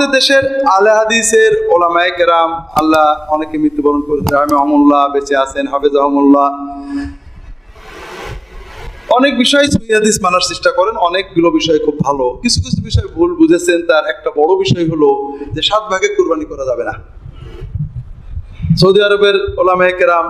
আমাদের দেশের আলে হাদিসের ওলামায়ে কেরাম, আল্লাহ অনেকে মৃত্যুবরণ করেছেন আমি অমুল্লাহ বেঁচে আছেন, হাফেজ আহমুল্লাহ অনেক বিষয় সহি মানার চেষ্টা করেন, অনেকগুলো বিষয় খুব ভালো। কিছু কিছু বিষয় ভুল বুঝেছেন, তার একটা বড় বিষয় হলো যে সাত ভাগে কুরবানি করা যাবে না। সৌদি আরবের ওলামায়ে কেরাম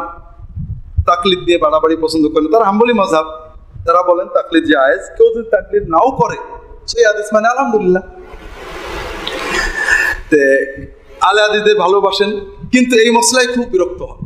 তাকলিদ দিয়ে বাড়াবাড়ি পছন্দ করেন। তারা হাম্বলি মজাব তারা বলেন তাকলিদ জায়েজ, কেউ যদি তাকলিদ নাও করে সেই হাদিস মানে আলহামদুলিল্লাহ। আলে আদিদের ভালোবাসেন, কিন্তু এই মশলায় খুব বিরক্ত হন।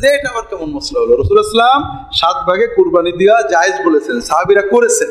যে এটা আবার কেমন মশলা হলো? রসুল ইসলাম সাত ভাগে কুরবানি দেওয়া জায়েজ বলেছেন, সাহাবিরা করেছেন।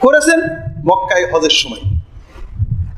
করেছেন মক্কায় হজের সময়।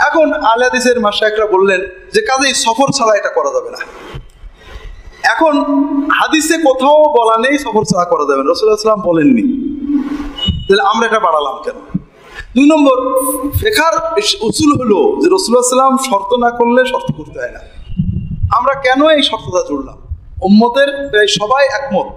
এখন আলে হাদিসের মাসায়করা বললেন যে, কাজেই সফর ছাড়া এটা করা যাবে না। এখন হাদিসে কোথাও বলা নেই সফর ছাড়া করা যাবে না। রসুল ইসলাম বলেননি। তাহলে আমরা এটা বাড়ালাম কেন? দুই নম্বর ফেখার উসুল হলো যে রসুল্লাহ সাল্লাম শর্ত না করলে শর্ত করতে হয় না। আমরা কেন এই শর্তটা জুড়লাম? উম্মতের প্রায় সবাই একমত।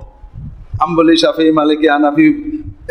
আম্বলি, শাফি, মালিকি আনাফি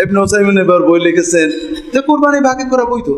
এবনে হোসাইমিন এবার বই লিখেছেন যে কোরবানি ভাগে করা বই তো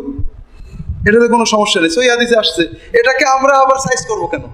এটাতে কোনো সমস্যা নেই। সই আসছে। এটাকে আমরা আবার সাইজ করব কেন?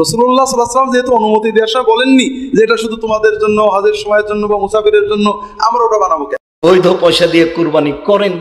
রসুল্লাহ সাল্লাহাম যেহেতু অনুমতি দেওয়ার সময় বলেননি যে এটা শুধু তোমাদের জন্য, হাজের সময়ের জন্য বা মুসাফিরের জন্য, আমরা ওটা বানাবো কেন? বৈধ পয়সা দিয়ে কুরবানি করেন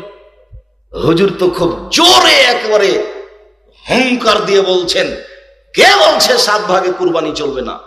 হুজুর তো খুব জোরে একেবারে হুঙ্কার দিয়ে বলছেন, কে বলছে সাত ভাগে কুরবানি চলবে না?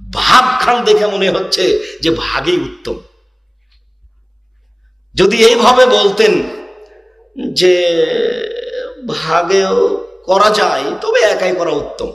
ভাব খান দেখে মনে হচ্ছে যে ভাগেই উত্তম। যদি এইভাবে বলতেন যে ভাগেও করা যায়, তবে একাই করা উত্তম।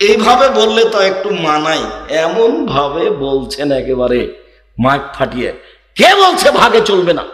এইভাবে বললে তো একটু মানাই এমন ভাবে বলছেন একেবারে মাঠ ফাটিয়ে। কে বলছে ভাগে চলবে না?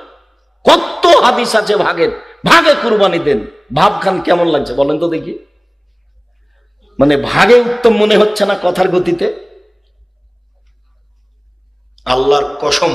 কত হাদিস আছে ভাগের। ভাগে কুরবানি দেন। ভাবখান কেমন লাগছে বলেন তো দেখি। মানে ভাগে উত্তম মনে হচ্ছে না কথার গতিতে? আল্লাহর কসম,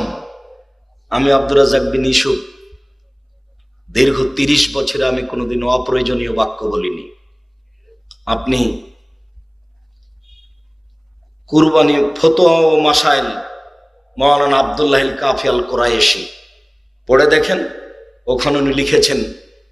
আমি আব্দুর রাজাক বিন ইসুফ দীর্ঘ তিরিশ বছরে আমি কোনোদিন অপ্রয়োজনীয় বাক্য বলিনি। আপনি কুরবানি ফতোয়া ও মাসাইল মৌলানা আবদুল্লাহ কাফিয়াল কোরআশি পড়ে দেখেন? ওখানে উনি লিখেছেন,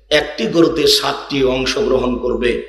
একটি গরুতে সাতটি অংশগ্রহণ করবে,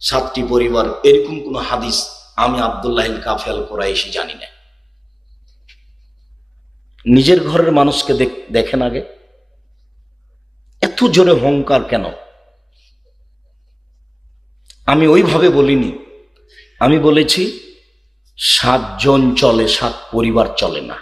সাতটি পরিবার, এরকম কোন হাদিস আমি আবদুল্লাহ কাফিয়াল কোরআশি জানি না। নিজের ঘরের মানুষকে দেখেন আগে। এত জোরে হংকার কেন? আমি ওইভাবে বলিনি। আমি বলেছি, সাতজন চলে, সাত পরিবার চলে না।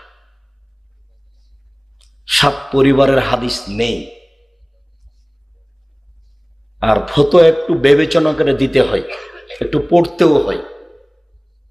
সাত পরিবারের হাদিস নেই। আর ফটো একটু বিবেচনা করে দিতে হয়, একটু পড়তেও হয়।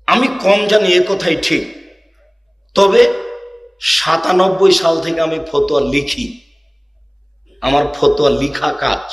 আমি কম জানি এ কথাই ঠিক, তবে সাতানব্বই সাল থেকে আমি ফতোয়া লিখি। আমার ফতোয়া লিখা কাজ।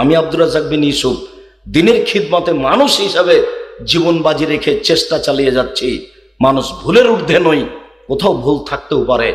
আমি আব্দুর রাজাক বিন ইসুফ দিনের খিদমতে মানুষ হিসাবে জীবন বাজি রেখে চেষ্টা চালিয়ে যাচ্ছি। মানুষ ভুলের ঊর্ধ্বে নই, কোথাও ভুল থাকতেও পারে।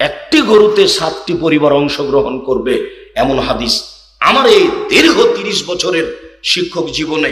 একটি গরুতে সাতটি পরিবার অংশগ্রহণ করবে এমন হাদিস। আমার এই দীর্ঘ তিরিশ বছরের শিক্ষক জীবনে,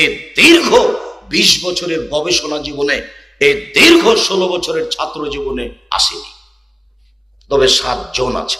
এই দীর্ঘ বিশ বছরের গবেষণা জীবনে, এই দীর্ঘ ষোলো বছরের ছাত্র জীবনে আসেনি। তবে সাতজন আছে।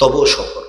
তবুও সফর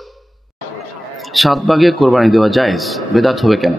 সাত ভাগে কোরবানি দেওয়া জায়েজ। বেদাত হবে কেন?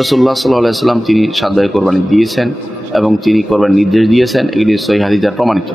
রসুল্লাহ সাল্লাহ সাল্লাম তিনি সাত ভাগে কোরবানি দিয়েছেন এবং তিনি কোরবানির নির্দেশ দিয়েছেন। এগুলি সহি হাদিজার প্রমাণিত।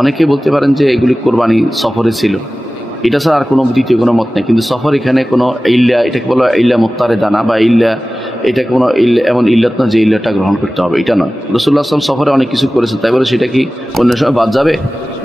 অনেকে বলতে পারেন যে এগুলি কোরবানি সফরে ছিল। এটা ছাড়া আর কোনো দ্বিতীয় কোনো মত নেই। কিন্তু সফর এখানে কোনো ইল্লা, এটাকে বলা ইল্লা মোত্তারে দানা বা ইল্লা, এটা কোনো ইল্লা, এমন ইল্লাত না যে ইল্লাটা গ্রহণ করতে হবে, এটা নয়। রসুল্লাহ আসলাম সফরে অনেক কিছু করেছেন তাই বলে সেটা কি অন্য সময় বাদ যাবে?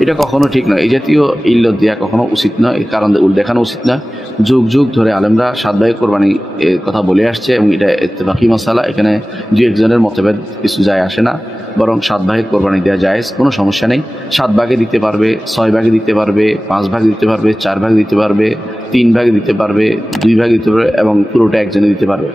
এটা কখনো ঠিক নয়। এই জাতীয় ইল্লত দেওয়া কখনো উচিত নয় এই কারণ দেখানো উচিত নয় যুগ যুগ ধরে আলেমরা সাত ভাই কোরবানি এর কথা বলে আসছে এবং এটা বাকি মশালা এখানে দু একজনের মতভেদ কিছু যায় আসে না, বরং সাত ভাগে কোরবানি দেওয়া যায় কোনো সমস্যা নেই। সাত ভাগে দিতে পারবে, ছয় ভাগে দিতে পারবে, পাঁচ ভাগ দিতে পারবে চার ভাগ দিতে পারবে, তিন ভাগে দিতে পারবে, দুই ভাগ দিতে পারবে এবং পুরোটা একজনে দিতে পারবে।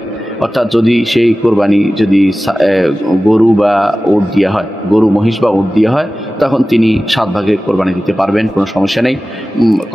অর্থাৎ যদি সেই কোরবানি যদি গরু বা ওট দেওয়া হয়, গরু, মহিষ বা ওট দেওয়া হয়, তখন তিনি সাত ভাগে কোরবানি দিতে পারবেন, কোনো সমস্যা নেই।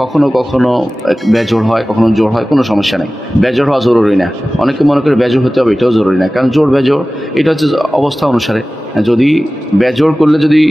কখনো কখনো বেজোড় হয়, কখনো জোর হয়, কোনো সমস্যা নেই। বেজোড় হওয়া জরুরি না। অনেকে মনে করে বেজোড় হতে হবে, এটাও জরুরি না। কারণ জোর বেজোড়, এটা হচ্ছে অবস্থা অনুসারে। যদি বেজোড় করলে যদি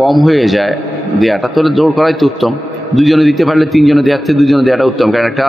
কম হয়ে যায় দেয়াটা, তাহলে জোর করাই তো উত্তম। দুজনে দিতে পারলে তিনজনে দেওয়ার থেকে দুজনে দেওয়াটা উত্তম। কারণ একটা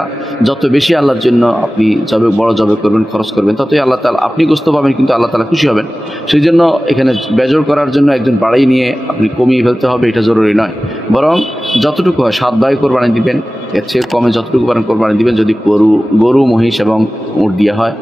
যত বেশি আল্লাহর জন্য আপনি জবে, বড় জবে করবেন, খরচ করবেন, ততই আল্লাহ তালা আপনি গোস্ত পাবেন, কিন্তু আল্লাহ তালা খুশি হবেন। সেই জন্য এখানে বেজর করার জন্য একজন বাড়াই নিয়ে আপনি কমিয়ে ফেলতে হবে, এটা জরুরি নয়। বরং যতটুকু হয়, সাত ভাই কোরবানি দিবেন, এর চেয়ে কমে যতটুকু পারেন কোরবানি দিবেন, যদি গরু গরু, মহিষ এবং উট দেওয়া হয়।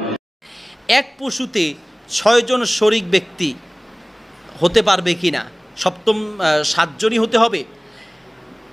এক পশুতে ছয়জন শরিক ব্যক্তি হতে পারবে কি না সপ্তম সাতজনই হতে হবে?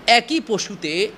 একই পশুতে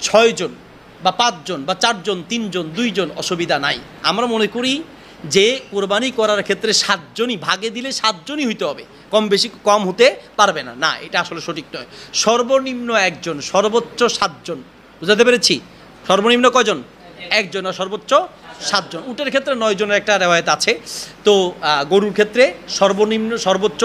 ছয়জন বা পাঁচজন বা চারজন, তিনজন, দুইজন অসুবিধা নাই। আমরা মনে করি যে কোরবানি করার ক্ষেত্রে সাতজনই, ভাগে দিলে সাতজনই হইতে হবে। কম বেশি, কম হতে পারবে না। না, এটা আসলে সঠিক নয়। সর্বনিম্ন একজন, সর্বোচ্চ সাতজন। বুঝাতে পেরেছি? সর্বনিম্ন কজন? একজন আর সর্বোচ্চ সাতজন। উটের ক্ষেত্রে নয়জনের একটা রেওয়ায়ত আছে। তো গরুর ক্ষেত্রে সর্বনিম্ন, সর্বোচ্চ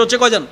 হচ্ছে কজন?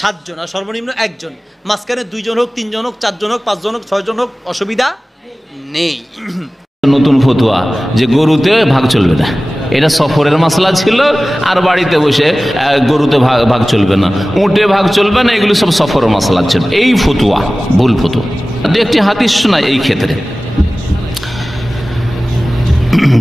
সাতজন আর সর্বনিম্ন একজন। মাঝখানে দুইজন হোক, তিনজন হোক, চারজন হোক, পাঁচজন হোক, ছয়জন হোক, অসুবিধা নেই। নতুন ফতুয়া, যে গরুতে ভাগ চলবে না। এটা সফরের মশলা ছিল, আর বাড়িতে বসে গরুতে ভাগ ভাগ চলবে না। উঁটে ভাগ চলবে না, এগুলো সব সফরের মশলা ছিল। এই ফতুয়া, ভুল ফতুয়া। দু একটি হাতিস শোনায় এই ক্ষেত্রে।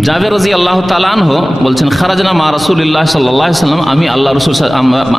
জাবের রাজি আল্লাহ তালানহ বলছেন, খারাজনা মা রসুল্লাহ সাল্লাহ সাল্লাম, আমি আল্লাহ রসুল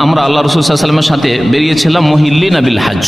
আমরা আল্লাহ রসুল সাল্লামের সাথে বেরিয়েছিলাম মহিল্লি নাবিল হাজ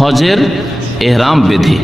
হজের এহরাম বেধি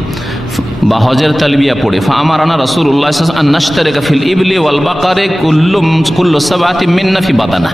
বা হজের তালবিয়া পড়ে। ফা আমার আনা রসুল উল্লাহ নাস্তারে কাফিল ইবলি ওয়াল বাকারে কুল্লুম, কুল্লু সাবাতি মিন্নাফি বাদানা।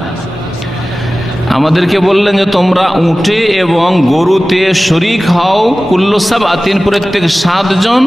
আমাদেরকে বললেন যে, তোমরা উঠে এবং গরুতে শরিক হও, কুল্লু সাব আতিন প্রত্যেক সাতজন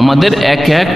আমাদের এক এক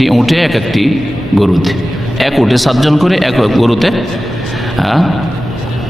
একটি উঠে এক একটি গরুতে। এক উঠে সাতজন করে, এক এক গরুতে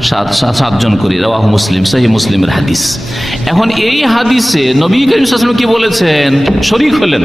সাত, সাত- সাতজন করি। রাহ মুসলিম সহি মুসলিমের হাদিস। এখন এই হাদিসে নবী করিম সাল্লাম কি বলেছেন? শরিক হলেন।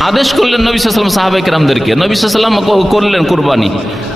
আদেশ করলেন নবী সাল্লাম সাহাবে কেরামদেরকে নবী সাল্লাম করলেন কোরবানি।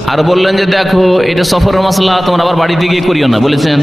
আর বললেন যে, দেখো, এটা সফরের মশলা তোমরা আবার বাড়িতে গিয়ে করিও না। বলেছেন।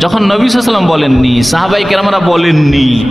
যখন নবী সাল্লাম বলেননি সাহাবাই কেরামরা বলেননি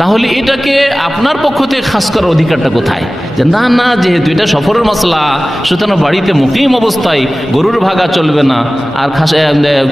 তাহলে এটাকে আপনার পক্ষ থেকে খাস করার অধিকারটা কোথায়? যে না না, যেহেতু এটা সফরের মশলা, সুতরাং বাড়িতে মুকিম অবস্থায় গরুর ভাগা চলবে না, আর খাস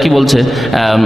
কি বলছে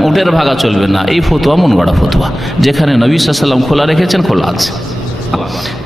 উটের ভাগা চলবে না। এই ফতুয়া মন গড়া ফতুয়া, যেখানে নবী সাল্লাম খোলা রেখেছেন, খোলা আছে।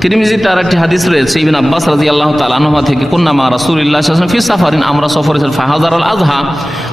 তিরমিজি তার একটি হাদিস রয়েছে, ইবিন আব্বাস রাজি আল্লাহ তালানহা থেকে কন্যামা রাসুল্লাহ ফি সাফারিন, আমরা সফরে ফাহাজার আল আজহা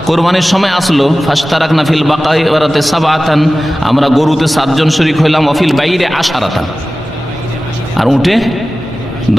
কোরবানির সময় আসলো ফাস্তারাক নাফিল বাকাই বেড়াতে সাবাতান আমরা গরুতে সাতজন শরিক হইলাম অফিল বাইরে আশারাতান। আর উঠে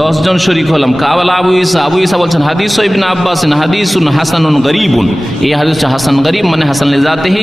দশজন শরিক হলাম। কাওয়াল আবু ইসা আবু ইসা বলছেন, হাদিস ইবিন আব্বাস হাদিসুন হাসানুন গরিবুন। এই হাদিস হচ্ছে হাসান গরিব মানে হাসান লেজাতেহি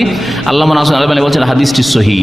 আল্লাহ আলবানি বলছেন, হাদিসটি সহি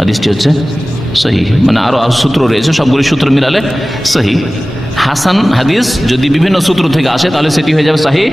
হাদিসটি হচ্ছে সহি। মানে আরও সূত্র রয়েছে, সবগুলি সূত্র মিলালে সহি। হাসান হাদিস যদি বিভিন্ন সূত্র থেকে আসে, তাহলে সেটি হয়ে যাবে সাহি।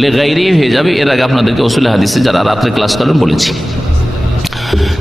লে গাইরি হয়ে যাবে। এর আগে আপনাদেরকে ওসুল হাদিসে যারা রাত্রে ক্লাস করেন বলেছি।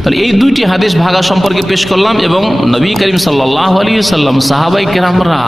তাহলে এই দুইটি হাদিস ভাগা সম্পর্কে পেশ করলাম এবং নবী করিম সাল্লাহ আলী সাল্লাম সাহাবাই কেরামরা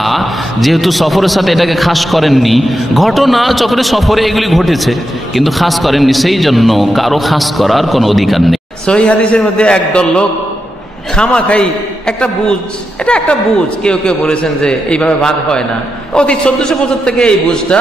যেহেতু সফরের সাথে এটাকে খাস করেননি, ঘটনা চক্রে সফরে এগুলি ঘটেছে, কিন্তু খাস করেননি। সেই জন্য কারও খাস করার কোনো অধিকার নেই। সহি হাদিসের মধ্যে একদল লোক খামাখাই একটা বুঝ, এটা একটা বুঝ। কেউ কেউ বলেছেন যে এইভাবে ভাগ হয় না। অতি চোদ্দশো বছর থেকে এই বুঝটা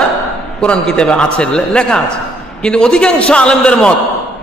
কোরআন কিতাবে আছে লেখা আছে। কিন্তু অধিকাংশ আলেমদের মত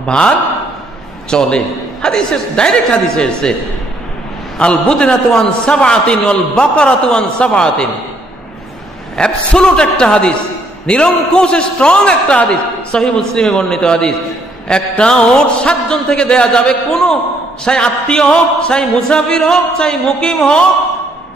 ভাগ চলে। হাদিসে ডাইরেক্ট হাদিসে এসছে আল বুদিনাতুয়ান সাবাতিন ওয়াল বাকারাতুয়ান সাবাতিন অ্যাবসোলুট একটা হাদিস, নিরঙ্কুশ স্ট্রং একটা হাদিস, সহি মুসলিমে বর্ণিত হাদিস। একটা ওট সাতজন থেকে দেয়া যাবে কোনো সাই আত্মীয় হোক সাই মুসাফির হোক সাই মুকিম হোক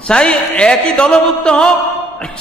সাই একই দলভুক্ত হোক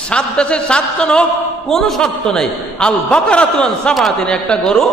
সাত দেশের সাতজন হোক কোনো শর্ত নাই। আল বাকারাতুয়ান সাবাতিন, একটা গরু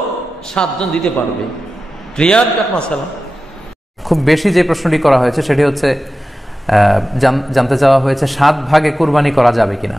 সাতজন দিতে পারবে। ক্লিয়ার মাসালা? খুব বেশি যে প্রশ্নটি করা হয়েছে, সেটি হচ্ছে জানতে চাওয়া হয়েছে, সাত ভাগে কুরবানি করা যাবে কিনা?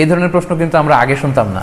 এই ধরনের প্রশ্ন কিন্তু আমরা আগে শুনতাম না।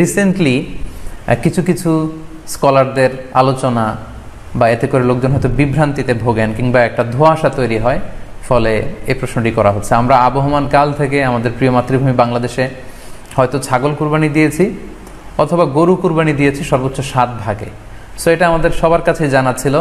রিসেন্টলি কিছু কিছু স্কলারদের আলোচনা বা এতে করে লোকজন হয়তো বিভ্রান্তিতে ভোগেন কিংবা একটা ধোঁয়াশা তৈরি হয়, ফলে এই প্রশ্নটি করা হচ্ছে। আমরা আবহমান কাল থেকে আমাদের প্রিয় মাতৃভূমি বাংলাদেশে হয়তো ছাগল কুরবানি দিয়েছি অথবা গরু কুরবানি দিয়েছি সর্বোচ্চ সাত ভাগে। সো এটা আমাদের সবার কাছে জানা ছিল।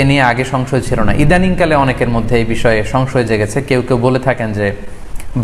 এ নিয়ে আগে সংশয় ছিল না। ইদানিংকালে অনেকের মধ্যে এই বিষয়ে সংশয় জেগেছে। কেউ কেউ বলে থাকেন যে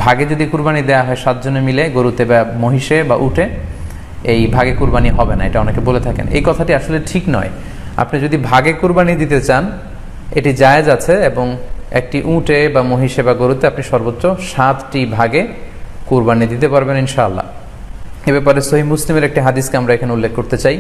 ভাগে যদি কুরবানি দেওয়া হয় সাতজনে মিলে গরুতে বা মহিষে বা উঠে, এই ভাগে কুরবানি হবে না, এটা অনেকে বলে থাকেন। এই কথাটি আসলে ঠিক নয়। আপনি যদি ভাগে কুরবানি দিতে চান, এটি জায়েজ আছে এবং একটি উঁটে বা মহিষে বা গরুতে আপনি সর্বোচ্চ সাতটি ভাগে কুরবানি দিতে পারবেন ইনশাআল্লাহ। এ ব্যাপারে সহি মুসলিমের একটি হাদিসকে আমরা এখানে উল্লেখ করতে চাই।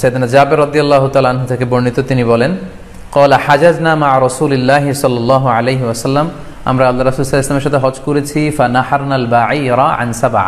সৈদানা জাবের রদিয়াল্লাহ তালাহ থেকে বর্ণিত তিনি বলেন, কলা হাজাজ নামা রসুলিল্লাহ সাল আলহি ওয়াসাল্লাম, আমরা আল্লাহ রসুল সাথে হজ করেছি ফা নাহারনাল বা আনসা বা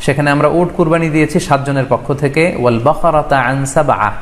সেখানে আমরা উট কুরবানি দিয়েছি সাতজনের পক্ষ থেকে। ওয়াল বখরাতা আনসা বা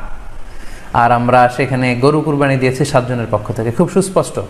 আর আমরা সেখানে গরু কুরবানি দিয়েছি সাতজনের পক্ষ থেকে। খুব সুস্পষ্ট।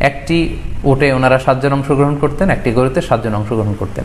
একটি উটে ওনারা সাতজন অংশগ্রহণ করতেন, একটি গরুতে সাতজন অংশগ্রহণ করতেন।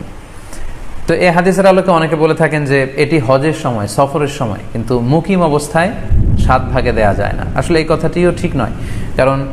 তো এ হাদিসের আলোকে অনেকে বলে থাকেন যে এটি হজের সময়, সফরের সময়, কিন্তু মুকিম অবস্থায় সাত ভাগে দেয়া যায় না। আসলে এই কথাটিও ঠিক নয়। কারণ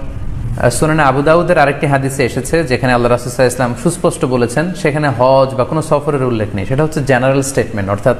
সুনানে আবু দাউদের আরেকটি হাদিসে এসেছে, যেখানে আল্লাহ রাসুসাহ ইসলাম সুস্পষ্ট বলেছেন, সেখানে হজ বা কোনো সফরের উল্লেখ নেই। সেটা হচ্ছে জেনারেল স্টেটমেন্ট, অর্থাৎ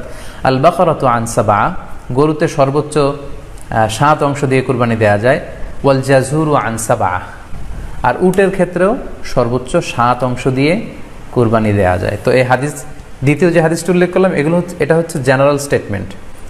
আল বাকরাত আনসাবা গরুতে সর্বোচ্চ সাত অংশ দিয়ে কুরবানি দেওয়া যায় ওয়াল জাজুর ও আনসাবা আর উটের ক্ষেত্রেও সর্বোচ্চ সাত অংশ দিয়ে কুরবানি দেওয়া যায়। তো এই হাদিস, দ্বিতীয় যে হাদিসটি উল্লেখ করলাম, এগুলো হচ্ছে, এটা হচ্ছে জেনারেল স্টেটমেন্ট।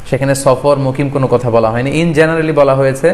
সেখানে সফর, মুকিম কোনো কথা বলা হয়নি। ইন জেনারেলি বলা হয়েছে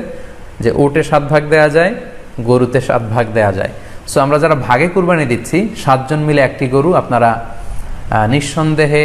যে উটে সাত ভাগ দেওয়া যায় গরুতে সাত ভাগ দেওয়া যায়। সো আমরা যারা ভাগে কুরবানি দিচ্ছি, সাতজন মিলে একটি গরু আপনারা নিঃসন্দেহে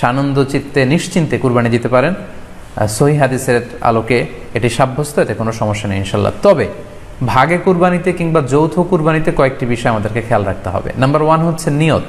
সানন্দ চিত্তে নিশ্চিন্তে কুরবানি দিতে পারেন। সহি হাদিসের আলোকে এটি সাব্যস্ত, এতে কোনো সমস্যা নেই ইনশাল্লাহ তবে ভাগে কুরবানিতে কিংবা যৌথ কুরবানিতে কয়েকটি বিষয় আমাদেরকে খেয়াল রাখতে হবে। নাম্বার ওয়ান হচ্ছে নিয়ত।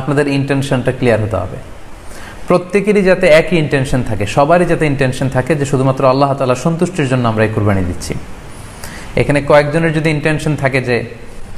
আপনাদের ইন্টেনশনটা ক্লিয়ার হতে হবে। প্রত্যেকেরই যাতে একই ইন্টেনশন থাকে, সবারই যাতে ইন্টেনশন থাকে যে শুধুমাত্র আল্লাহ তালা সন্তুষ্টির জন্য আমরা এই কুরবানি দিচ্ছি। এখানে কয়েকজনের যদি ইন্টেনশন থাকে যে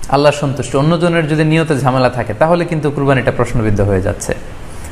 আল্লাহ সন্তুষ্ট, অন্যজনের যদি নিয়ত ঝামেলা থাকে, তাহলে কিন্তু কুরবানিটা প্রশ্নবিদ্ধ হয়ে যাচ্ছে।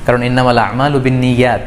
কারণ ইন্নামাল আমাল বিন্নিয়াত,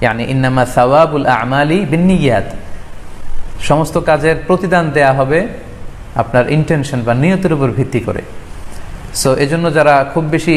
ইয়ানি ইন্নামা সাওয়াবুল আমালি বিন্নিয়াত। সমস্ত কাজের প্রতিদান দেয়া হবে আপনার ইন্টেনশন বা নিয়তের উপর ভিত্তি করে। সো এজন্য যারা খুব বেশি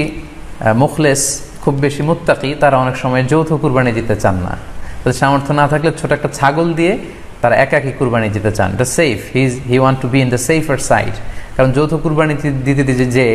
মুখলেস, খুব বেশি মুত্তাকি, তারা অনেক সময় যৌথ কুরবানি দিতে চান না। তাদের সামর্থ্য না থাকলে ছোট একটা ছাগল দিয়ে তারা একাকি কুরবানি দিতে চান। The safe his he want to be in the safer side কারণ যৌথ কুরবানি দিতে দিতে যে,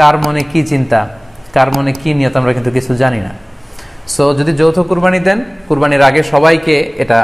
কার মনে কি চিন্তা, কার মনে কি নিয়ত, আমরা কিন্তু কিছু জানি না। সো যদি যৌথ কুরবানি দেন, কুরবানির আগে সবাইকে এটা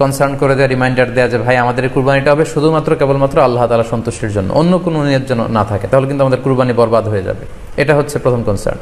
কনসার্ন করে দেওয়া রিমাইন্ডার দেওয়া যে, ভাই, আমাদের কুরবানিটা হবে শুধুমাত্র, কেবলমাত্র আল্লাহ তালা সন্তুষ্টির জন্য। অন্য কোনো নিয়ত জন্য না থাকে, তাহলে কিন্তু আমাদের কুরবানি বরবাদ হয়ে যাবে। এটা হচ্ছে প্রথম কনসার্ন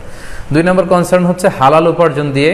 দুই নম্বর কনসার্ন হচ্ছে হালাল উপার্জন দিয়ে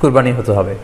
কুরবানি হতে হবে।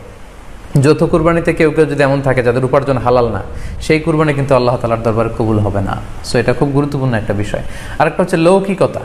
যৌথ কুরবানিতে কেউ কেউ যদি এমন থাকে যাদের উপার্জন হালাল না, সেই কুরবানি কিন্তু আল্লাহ তালার দরবারে কবুল হবে না। সো এটা খুব গুরুত্বপূর্ণ একটা বিষয়। আরেকটা হচ্ছে লৌকিকতা।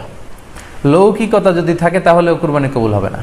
লৌকিকতা যদি থাকে তাহলেও কুরবানি কবুল হবে না।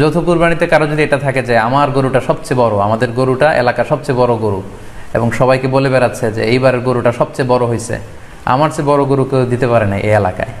যৌথ কুরবানিতে কারও যদি এটা থাকে যে আমার গরুটা সবচেয়ে বড়, আমাদের গরুটা এলাকার সবচেয়ে বড় গরু, এবং সবাইকে বলে বেড়াচ্ছে যে এইবারের গরুটা সবচেয়ে বড় হয়েছে আমার চেয়ে বড় গরু কেউ দিতে পারে না এই এলাকায়।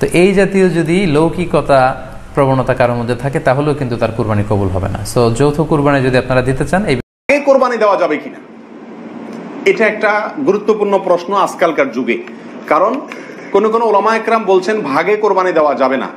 তো এই জাতীয় যদি লৌকিকতা প্রবণতা কারোর মধ্যে থাকে, তাহলেও কিন্তু তার কুরবানি কবুল হবে না। সো যৌথ কুরবানি যদি আপনারা দিতে চান, এই কোরবানি দেওয়া যাবে কিনা? এটা একটা গুরুত্বপূর্ণ প্রশ্ন আজকালকার যুগে। কারণ কোন কোন ওলামা একরাম বলছেন, ভাগে কোরবানি দেওয়া যাবে না।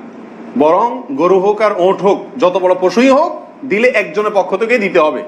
বরং গরু হোক আর ওঁট হোক, যত বড় পশুই হোক, দিলে একজনের পক্ষ থেকে দিতে হবে।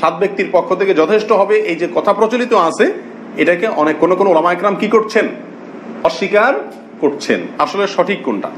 সাত ব্যক্তির পক্ষ থেকে যথেষ্ট হবে। এই যে কথা প্রচলিত আছে, এটাকে অনেক, কোন কোন ওলামা একরাম কি করছেন? অস্বীকার করছেন? আসলে সঠিক কোনটা?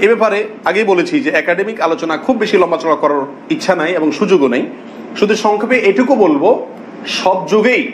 এ ব্যাপারে আগেই বলেছি যে একাডেমিক আলোচনা খুব বেশি লম্বাচড়া করার ইচ্ছা নাই এবং সুযোগও নেই। শুধু সংক্ষেপে এটুকু বলব, সব যুগেই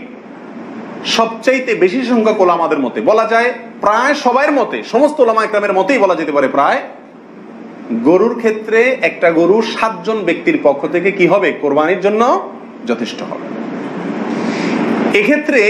সবচাইতে বেশি সংখ্যক ওলামাদের মতে। বলা যায় প্রায় সবার মতে, সমস্ত ওলামা মতেই বলা যেতে পারে প্রায়। গরুর ক্ষেত্রে একটা গরু সাতজন ব্যক্তির পক্ষ থেকে কি হবে? কোরবানির জন্য যথেষ্ট হবে। এক্ষেত্রে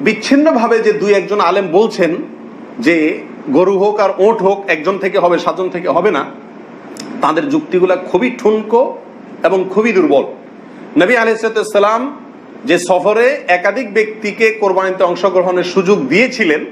বিচ্ছিন্নভাবে যে দুই একজন আলেম বলছেন যে গরু হোক আর ওট হোক, একজন থেকে হবে, সাতজন থেকে হবে না। তাদের যুক্তিগুলা খুবই ঠুনকো এবং খুবই দুর্বল। নবী আলাইসালাম যে সফরে একাধিক ব্যক্তিকে কোরবানিতে অংশগ্রহণের সুযোগ দিয়েছিলেন,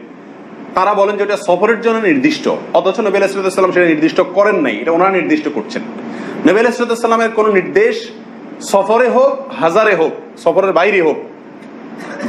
তারা বলেন যে এটা সফরের জন্য নির্দিষ্ট। অথচ নবী আলাইসাল্লাম সেটা নির্দিষ্ট করেন নাই, এটা ওনারা নির্দিষ্ট করছেন। নবী আলাইসাল্লামের কোনো নির্দেশ সফরে হোক, হাজারে হোক, সফরের বাইরে হোক,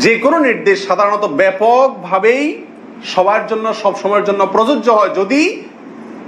যে কোনো নির্দেশ সাধারণত ব্যাপকভাবেই সবার জন্য, সব সময়ের জন্য প্রযোজ্য হয় যদি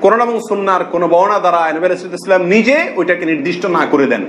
কোরআন এবং সুন্নার কোন বর্ণা দ্বারা নবী আলাইসাল্লাম নিজে ওইটাকে নির্দিষ্ট না করে দেন।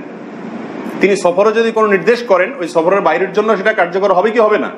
তিনি সফরে যদি কোনো নির্দেশ করেন, ওই সফরের বাইরের জন্য সেটা কার্যকর হবে কি হবে না?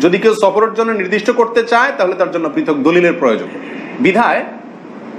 যদি কেউ সফরের জন্য নির্দিষ্ট করতে চায়, তাহলে তার জন্য পৃথক দলিলের প্রয়োজন। বিধায়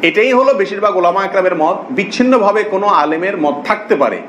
এটাই হলো বেশিরভাগ ওলামা একরামের মত, বিচ্ছিন্নভাবে কোনো আলেমের মত থাকতে পারে।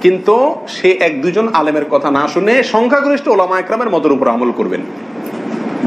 কিন্তু সে এক দুজন আলেমের কথা না শুনে সংখ্যাগরিষ্ঠ ওলামা একরামের মতের উপর আমল করবেন।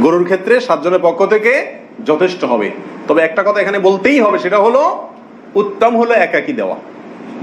গরুর ক্ষেত্রে সাতজনের পক্ষ থেকে যথেষ্ট হবে। তবে একটা কথা এখানে বলতেই হবে, সেটা হলো উত্তম হলো একাকি দেওয়া।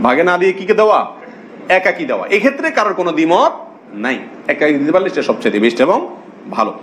ভাগে না দিয়ে কিকে দেওয়া? একাকি দেওয়া। এক্ষেত্রে কারোর কোনো দ্বিমত নাই। একাকি দিতে পারলে সে সবচেয়ে বেস্ট এবং ভালো।